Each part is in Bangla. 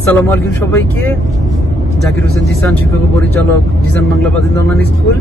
আসসালামু আলাইকুম সবাইকে। জাকির হোসেন জিসান, শিক্ষক পরিচালক, জিসান বাংলা বাদিন অনলাইন স্কুল।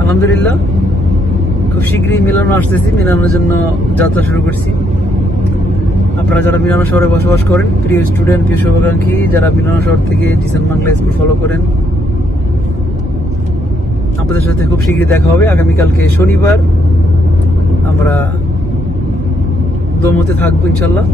আলহামদুলিল্লাহ, খুব শীঘ্রই মিলানো আসতেছি, মিলানোর জন্য যাত্রা শুরু করছি। আপনারা যারা মিলানো শহরে বসবাস করেন, প্রিয় স্টুডেন্ট প্রিয় শুভাকাঙ্ক্ষী, যারা মিলানো শহর থেকে জিসান বাংলা স্কুল ফলো করেন, আপনাদের সাথে খুব শীঘ্রই দেখা হবে। আগামীকালকে শনিবার, আমরা দমতে থাকব ইনশাল্লাহ।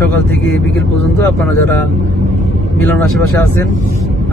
সকাল থেকে বিকেল পর্যন্ত আপনারা যারা মিলন আশেপাশে আছেন,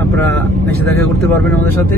আপনারা এসে দেখা করতে পারবেন আমাদের সাথে।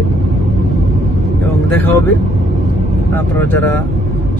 এবং দেখা হবে। আপনারা যারা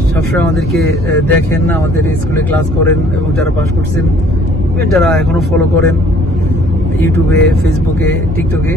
সবসময় আমাদেরকে দেখেন না আমাদের স্কুলে ক্লাস করেন এবং যারা পাস করছেন যারা এখনও ফলো করেন ইউটিউবে ফেসবুকে টিকটকে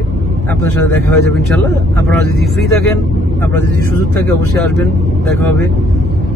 আপনাদের সাথে দেখা হয়ে যাবে ইনশাল্লাহ। আপনারা যদি ফ্রি থাকেন, আপনারা যদি সুযোগ থাকে অবশ্যই আসবেন, দেখা হবে।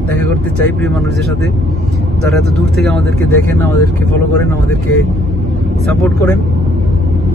দেখা করতে চাই প্রিয় মানুষদের সাথে। যারা এত দূর থেকে আমাদেরকে দেখেন, আমাদেরকে ফলো করেন, আমাদেরকে সাপোর্ট করেন।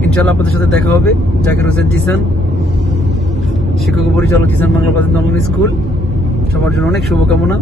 ইনশাল্লাহ আপনাদের সাথে দেখা হবে। জাকির হোসেন জিসান শিক্ষক পরিচালক কিষান বাংলা অনলাইন স্কুল। সবার জন্য অনেক শুভকামনা।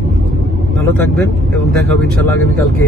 ভালো থাকবেন এবং দেখা হবে ইনশাল্লাহ আগামীকালকে।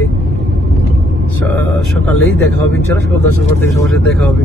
সকালেই দেখা হবে ইনশাল্লাহ সকাল দশটার পর থেকে সবার সাথে দেখা হবে।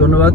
ধন্যবাদ।